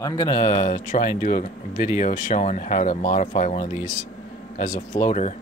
I'm gonna try and do a video showing how to modify one of these as a floater.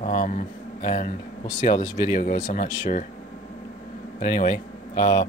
Um, and we'll see how this video goes. I'm not sure. But anyway uh,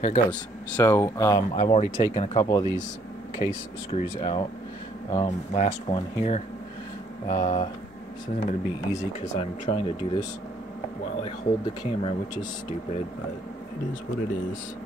here it goes. So um, I've already taken a couple of these case screws out. Um, last one here. Uh, this isn't to be easy because I'm trying to do this while I hold the camera which is stupid but it is what it is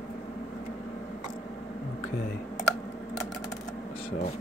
okay. So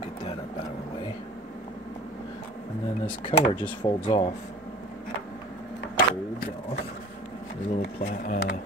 get that up out of the way. And then this cover just folds off. Folds off. The little uh,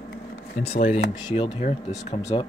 insulating shield here. This comes up.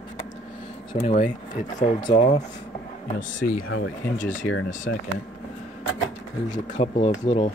So anyway it folds off. You'll see how it hinges here in a second. There's a couple of little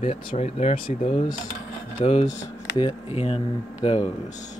bits right there. See those? Those fit in those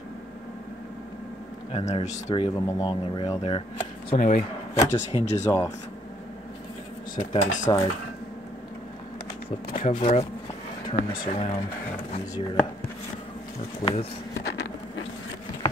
and there's three of them along the rail there. So anyway that just hinges off. Set that aside. Flip the cover up turn this around easier to work with.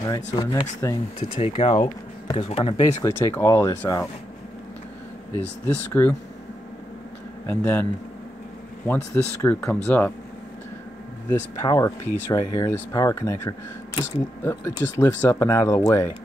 Alright so the next thing to take out because we're going to basically take all this out is this screw. And then once this screw comes up this power piece right here this power connector just uh, it just lifts up and out of the way.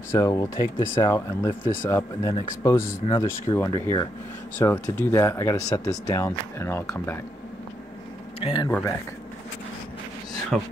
So we'll take this out and lift this up and then exposes another screw under here. So to do that I got to set this down and I'll come back. And we're back. So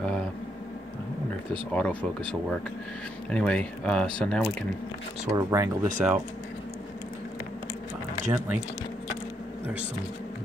uh, I wonder if this autofocus will work. Anyway uh, so now we can sort of wrangle this out uh, gently. There's some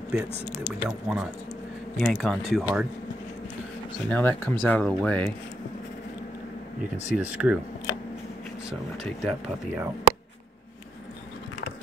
bits that we don't want to yank on too hard so now that comes out of the way. You can see the screw. So we'll take that puppy out.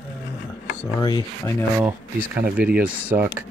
Uh, sorry I know these kind of videos suck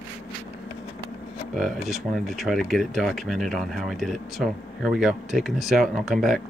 but I just wanted to try to get it documented on how I did it. So here we go taking this out and I'll come back.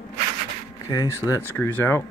Okay so that screws out.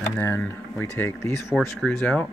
And then we take these four screws out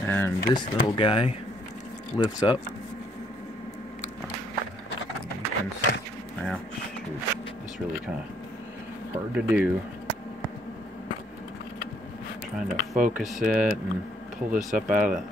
and this little guy lifts up and well shoot. It's really kind of hard to do. Trying to focus it and pull this up out of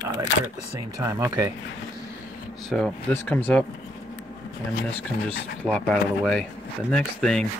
the out of here at the same time. Okay. So this comes up and this can just flop out of the way. The next thing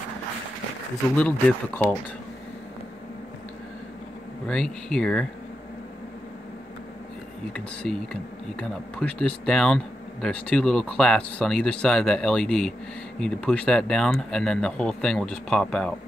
is a little difficult. Right here you can see you can you kind of push this down there's two little clasps on either side of that LED you need to push that down and then the whole thing will just pop out.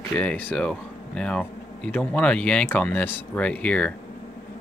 Okay so now you don't want to yank on this right here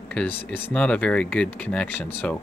because it's not a very good connection so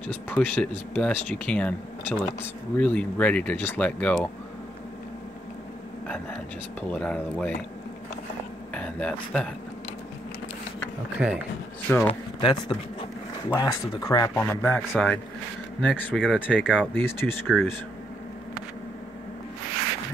just push it as best you can until it's really ready to just let go. And then just pull it out of the way. And that's that. Okay so that's the last of the crap on the back side next we got to take out these two screws.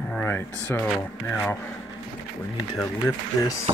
Alright so now we need to lift this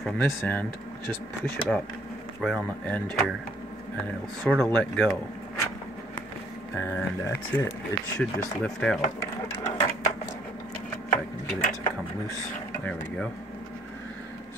from this end. Just push it up right on the end here and it'll sort of let go. And that's it. It should just lift out. If I can get it to come loose. There we go.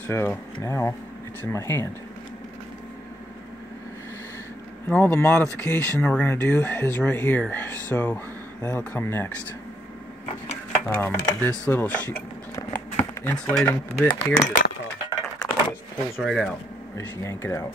So now it's in my hand and all the modification that we're going to do is right here so that'll come next. Um, this little insulating bit here just, just pulls right out. Just yank it out.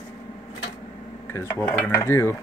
Because what we're going to do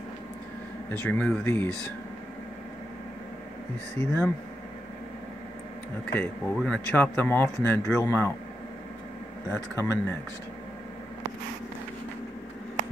is remove these. You see them? Okay well we're going to chop them off and then drill them out. That's coming next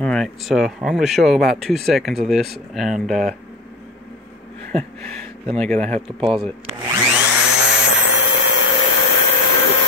alright so I'm to show about two seconds of this and uh, then I'm to have to pause it.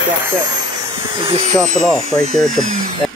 Chop that just chop it off right there at the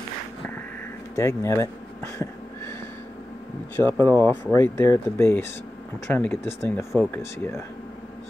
dang it. Chop it off right there at the base. I'm trying to get this thing to focus yeah.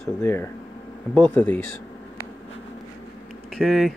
So there. And both of these. Okay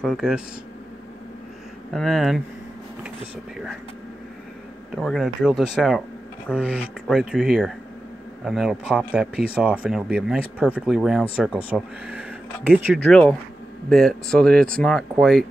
focus. And then get this up here then we're gonna drill this out right through here and it'll pop that piece off and it'll be a nice perfectly round circle. So get your drill bit so that it's not quite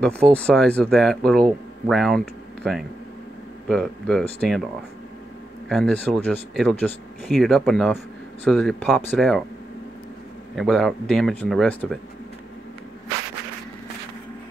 the full size of that little round thing, the the standoff. And this will just it'll just heat it up enough so that it pops it out and without damaging the rest of it.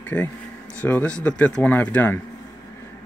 Okay, so this is the fifth one I've done.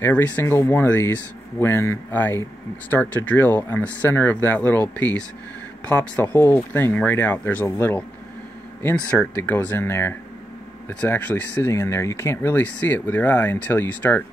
Every single one of these, when I start to drill on the center of that little piece, pops the whole thing right out. There's a little insert that goes in there that's actually sitting in there. You can't really see it with your eye until you start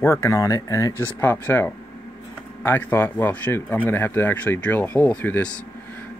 working on it and it just pops out. I thought, well, shoot, I'm going to have to actually drill a hole through this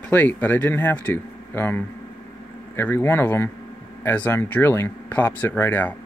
plate, but I didn't have to. Um, every one of them as I'm drilling, pops it right out.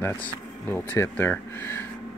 That's a little tip there.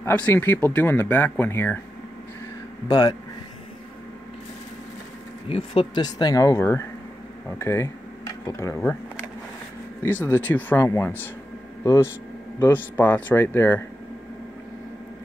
I've seen people doing the back one here, but you flip this thing over, okay, flip it over. These are the two front ones. Those those spots right there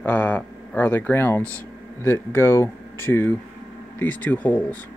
uh, are the grounds that go to these two holes.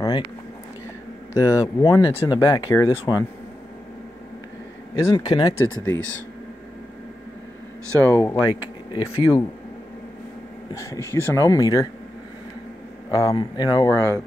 All right, the one that's in the back here, this one, isn't connected to these. So, like, if you use an ohm meter, um, you know, or a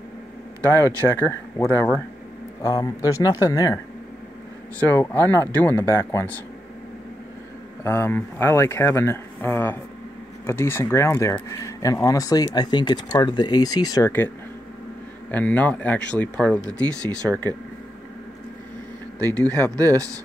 diode checker, whatever, um, there's nothing there. So I'm not doing the back ones. Um, I like having uh, a decent ground there. And honestly, I think it's part of the AC circuit and not actually part of the DC circuit. They do have this,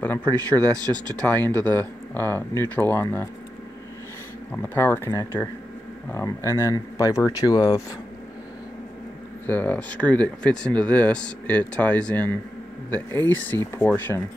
but I'm pretty sure that's just to tie into the uh, neutral on the on the power connector. Um, and then by virtue of the screw that fits into this, it ties in the AC portion.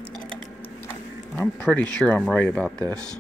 I'm pretty sure I'm right about this.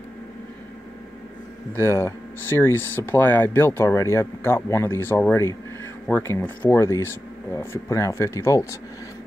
The series supply I built already, I've got one of these already working with four of these, uh, putting out 50 volts.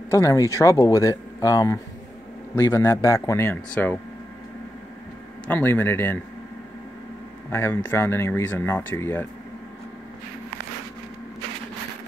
Doesn't have any trouble with it um, leaving that back one in, so I'm leaving it in. I haven't found any reason not to yet.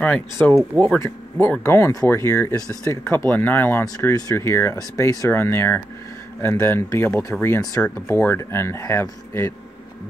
Alright, so what we're what we're going for here is to stick a couple of nylon screws through here, a spacer on there, and then be able to reinsert the board and have it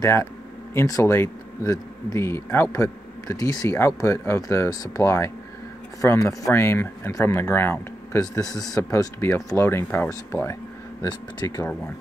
that insulate the the output the DC output of the supply from the frame and from the ground because this is supposed to be a floating power supply this particular one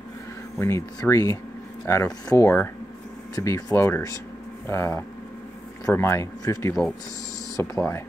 we need three out of four to be floaters uh, for my 50 volts supply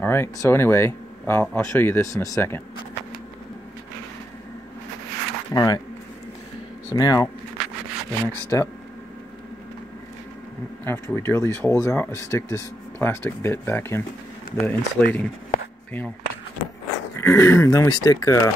alright so anyway I'll, I'll show you this in a second alright so now the next step after we drill these holes out, I stick this plastic bit back in the insulating panel. then we stick uh,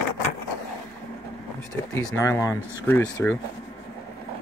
stick these nylon screws through,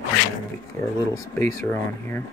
and we put our little spacer on here.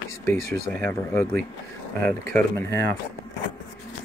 These spacers I have are ugly. I had to cut them in half,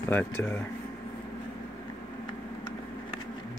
but uh,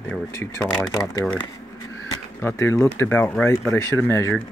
they were too tall. I thought they were thought they looked about right, but I should have measured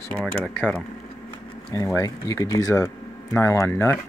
so I gotta cut them. Anyway, you could use a nylon nut.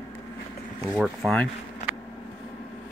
It will work fine.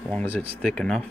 As long as it's thick enough.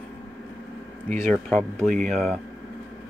These are probably uh,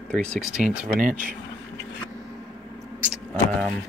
3 16ths of an inch. Um,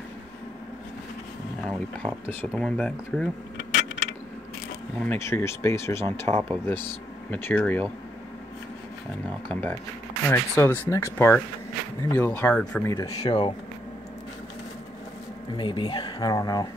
now we pop this other one back through. You want to make sure your spacer's on top of this material. And I'll come back. Alright, so this next part may be a little hard for me to show. Maybe. I don't know.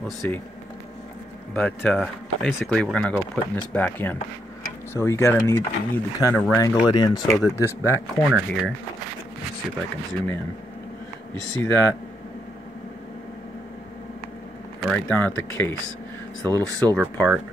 We'll see. But uh, basically, we're gonna go putting this back in. So you gotta need you need to kind of wrangle it in so that this back corner here. Let's see if I can zoom in. You see that right down at the case. It's the little silver part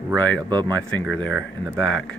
right above my finger there in the back.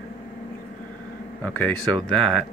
Okay, so that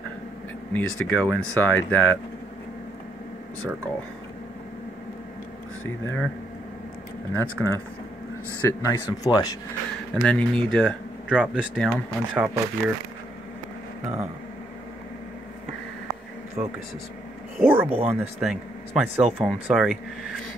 needs to go inside that circle see there and that's gonna sit nice and flush and then you need to drop this down on top of your uh, focus is horrible on this thing. It's my cell phone, sorry.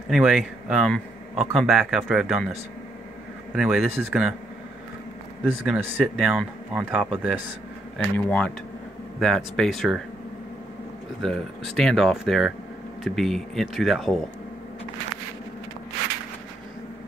Anyway, um, I'll come back after I've done this. But anyway, this is gonna this is gonna sit down on top of this and you want that spacer the standoff there to be in through that hole.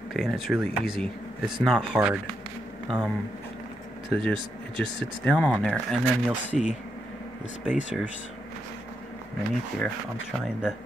Okay, and it's really easy. It's not hard um, to just, it just sits down on there. And then you'll see the spacers underneath here. I'm trying to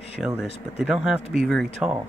show this, but they don't have to be very tall.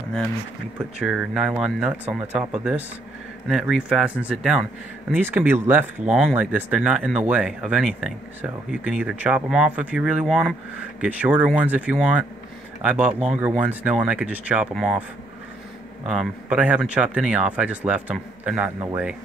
And then you put your nylon nuts on the top of this and it refastens it down. And these can be left long like this. They're not in the way of anything. So you can either chop them off if you really want them, get shorter ones if you want. I bought longer ones knowing I could just chop them off. Um, but I haven't chopped any off. I just left them. They're not in the way.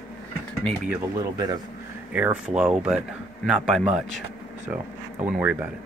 Maybe of a little bit of airflow, but not by much. So I wouldn't worry about it.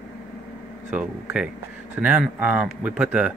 So, okay. So now um, we put the,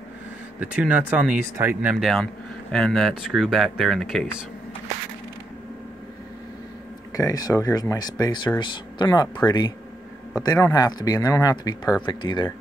the two nuts on these, tighten them down, and that screw back there in the case. Okay, so here's my spacers. They're not pretty, but they don't have to be, and they don't have to be perfect either.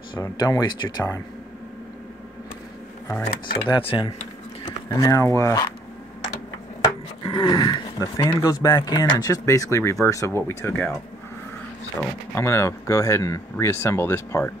So don't waste your time. Alright, so that's in. And now uh, the fan goes back in, and it's just basically reverse of what we took out. So I'm going to go ahead and reassemble this part.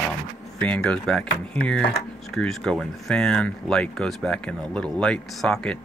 Um, fan goes back in here, screws go in the fan, light goes back in a little light socket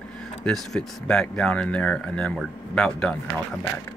this fits back down in there and then we're about done and I'll come back.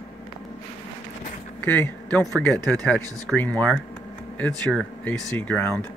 Okay, don't forget to attach the screen wire. It's your AC ground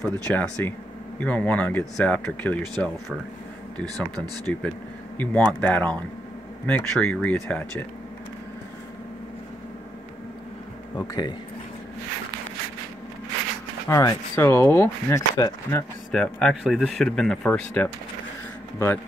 for the chassis. You don't want to get zapped or kill yourself or do something stupid. You want that on. Make sure you reattach it. Okay. Alright, so next step, next step. Actually, this should have been the first step, but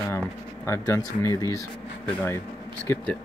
um, I've done so many of these that I skipped it.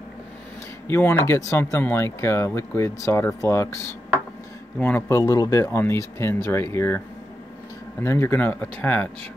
You want to get something like uh, liquid solder flux. You want to put a little bit on these pins right here. And then you're going to attach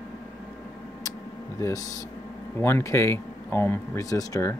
this 1K ohm resistor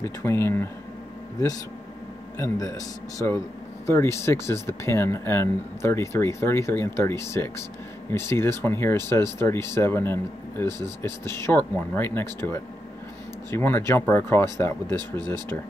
between this and this. So 36 is the pin and 33, 33 and 36. You see this one here says 37 and this is it's the short one right next to it. So you want to jumper across that with this resistor.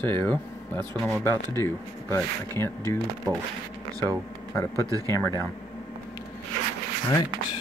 So that's what I'm about to do, but I can't do both. So Gotta put this camera down. Alright.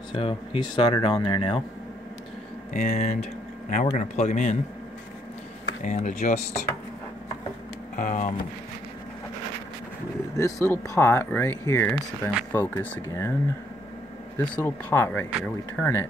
So he's soldered on there now. And now we're gonna plug him in and adjust um, this little pot right here. See if I can focus again this little pot right here, we turn it.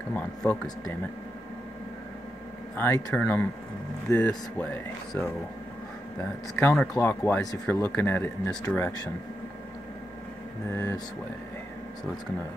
Come on, focus, damn it. I turn them this way, so that's counterclockwise if you're looking at it in this direction. This way. So it's gonna,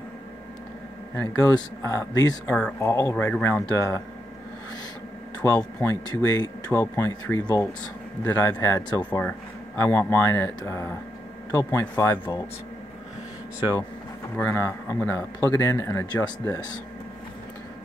and it goes, uh, these are all right around uh, 12.28, 12.3 volts that I've had so far. I want mine at uh, 12.5 volts. So we're gonna, I'm gonna plug it in and adjust this.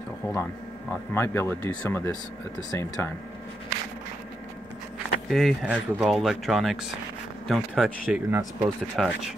So hold on, I might be able to do some of this at the same time. Okay, as with all electronics, don't touch shit you're not supposed to touch.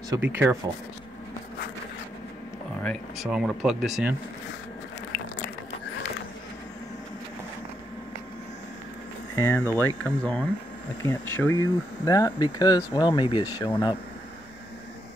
So be careful. Alright, so I'm gonna plug this in. And the light comes on. I can't show you that because, well, maybe it's showing up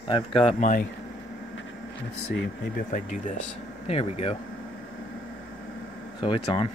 I've got my, let's see, maybe if I do this. There we go. So it's on.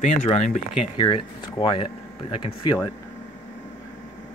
Fan's running, but you can't hear it. It's quiet, but I can feel it.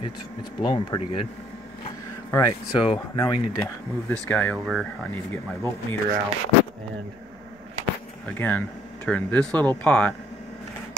It's, it's blowing pretty good. Alright, so now we need to move this guy over. I need to get my voltmeter out and again, turn this little pot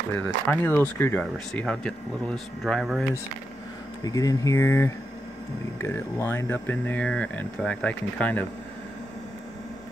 with a tiny little screwdriver. See how little this driver is? We get in here, we get it lined up in there. In fact, I can kind of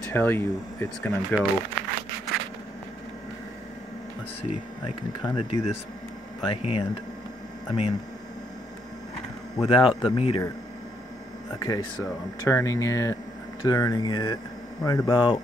tell you it's gonna go. Let's see, I can kind of do this by hand. I mean, without the meter. Okay, so I'm turning it, turning it right about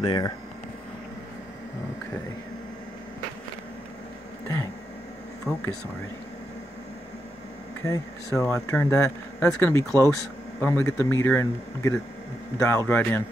there. Okay. Dang. Focus already. Okay, so I've turned that. That's going to be close, but I'm going to get the meter and get it dialed right in.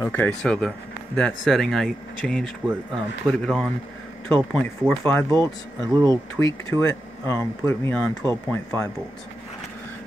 Okay, so the that setting I changed, what um, put it on 12.45 volts. A little tweak to it um, put me on 12.5 volts.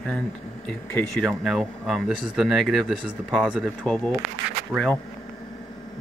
And in case you don't know, um, this is the negative, this is the positive 12 volt rail.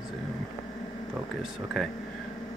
Zoom, focus, okay.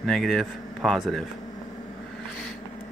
Negative, positive.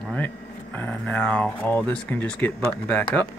Alright, and now all this can just get buttoned back up.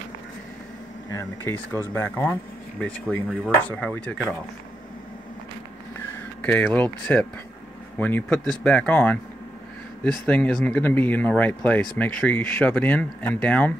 And the case goes back on, basically in reverse of how we took it off. Okay, a little tip. When you put this back on, this thing isn't going to be in the right place. Make sure you shove it in and down.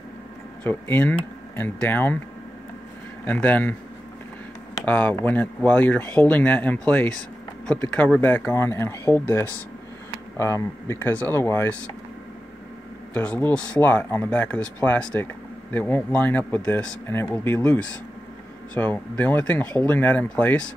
So in and down. And then uh, when it while you're holding that in place, put the cover back on and hold this um, because otherwise there's a little slot on the back of this plastic that won't line up with this and it will be loose. So the only thing holding that in place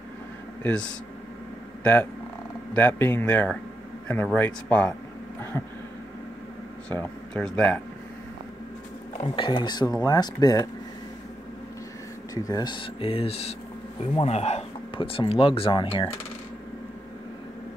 is that that being there in the right spot. so there's that. Okay, so the last bit to this is we want to put some lugs on here.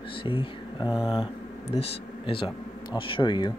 See, uh, this is a, I'll show you.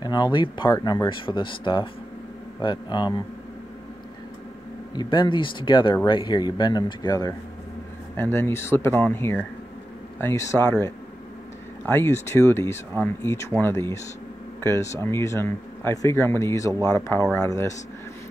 And I'll leave part numbers for this stuff. But, um, you bend these together right here. You bend them together and then you slip it on here and you solder it. I use two of these on each one of these because I'm using I figure I'm going to use a lot of power out of this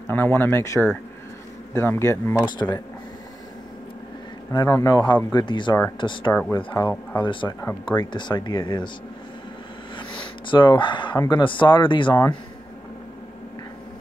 and I want to make sure that I'm getting most of it. And I don't know how good these are to start with how how this how great this idea is. So I'm going to solder these on.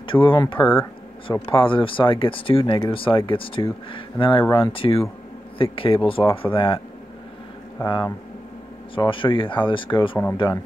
Two of them per so positive side gets two negative side gets two and then I run two thick cables off of that. Um, so I'll show you how this goes when I'm done.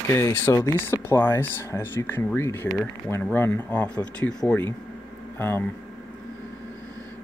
Okay, so these supplies, as you can read here, when run off of 240, um,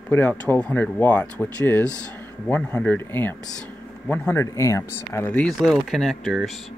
put out 1200 watts, which is 100 amps. 100 amps out of these little connectors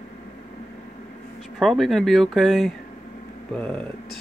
is probably going to be okay, but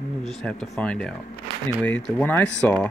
we'll just have to find out anyway, the one I saw,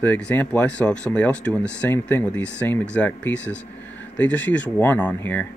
the example I saw of somebody else doing the same thing with these same exact pieces, they just used one on here.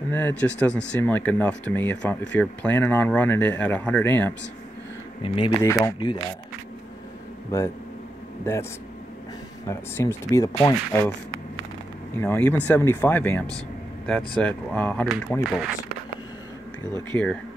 And that just doesn't seem like enough to me. If, I, if you're planning on running it at 100 amps, I mean, maybe they don't do that. But that's that seems to be the point of, you know, even 75 amps. That's at uh, 120 volts. If you look here.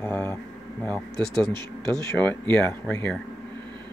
Uh, well this doesn't does it show it? Yeah right here.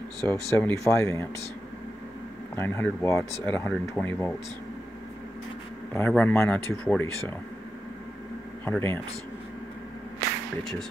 So 75 amps. 900 watts at 120 volts. But I run mine on 240 so 100 amps. Bitches.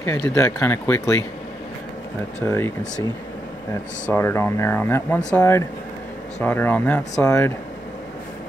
Okay I did that kind of quickly. But uh, you can see. That's soldered on there on that one side soldered on that side.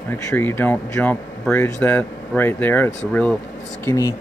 Make sure you don't jump bridge that right there. It's a real skinny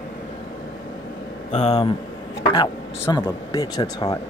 um, ow, son of a bitch, that's hot.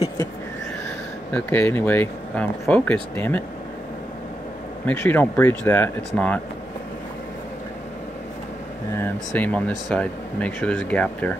okay, anyway, um, focus, damn it. Make sure you don't bridge that, it's not. And same on this side, make sure there's a gap there.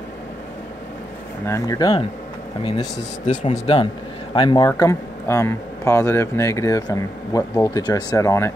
And then you're done. I mean, this is this one's done. I mark them, um, positive, negative, and what voltage I set on it.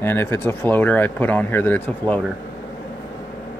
And if it's a floater, I put on here that it's a floater.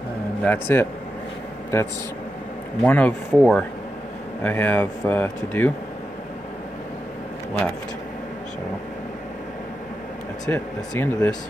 And that's it that's one of four I have uh, to do left. So that's it. That's the end of this.